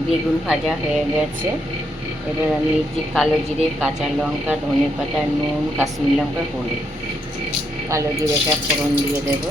বেগুন ভাজা হয়ে গেছে। এবার আমি যে কালো জিরে, কাঁচা লঙ্কা, ধনে পাতা, নুন, কাশ্মীর লঙ্কা, হলুদ। কালো জিরেটা ফোড়ন দিয়ে দেব।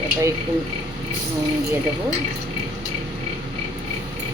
এবার একটু নুন দিয়ে দেবো।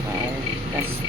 আর কাশ-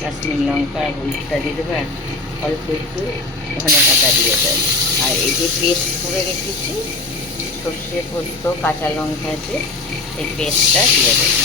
কাশ্মীর লঙ্কা, হলুদটা দিয়ে দেবো। আর অল্প একটু ধনে পাতা দিয়ে দেবো। আর এই যে পেস্ট করে রেখেছি সর্ষে পোস্ত, কাঁচা লঙ্কা আছে, এই পেস্টটা দিয়ে দেবো।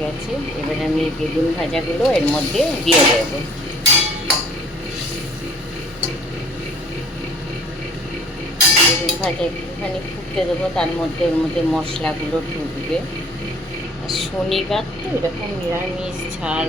গেছে। এবার আমি বেগুন ভাজাগুলো এর মধ্যে দিয়ে দেবো বেগুন ভাজা একটুখানি ফুটতে দেবো, তার মধ্যে ওর মধ্যে মশলাগুলো ঢুকবে। আর শনিবার তো এরকম নিরামিষ ঝাল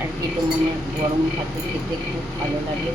আর কি তো মনে গরম ভাতে খেতে খুব ভালো লাগে।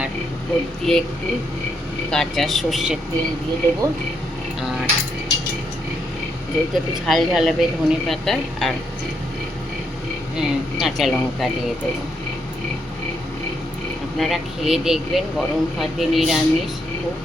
আর উপর দিয়ে একটু কাঁচা সর্ষের তেল দিয়ে দেবো। আর যেহেতু একটু ঝাল ঝালাবে ধনে পাতা, আর কাঁচা লঙ্কা দিয়ে দেবো। আপনারা খেয়ে দেখবেন গরম ভাতে নিরামিষ।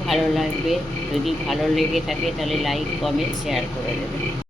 ভালো লাগবে। যদি ভালো লেগে থাকে তাহলে লাইক কমেন্ট শেয়ার করে দেবেন।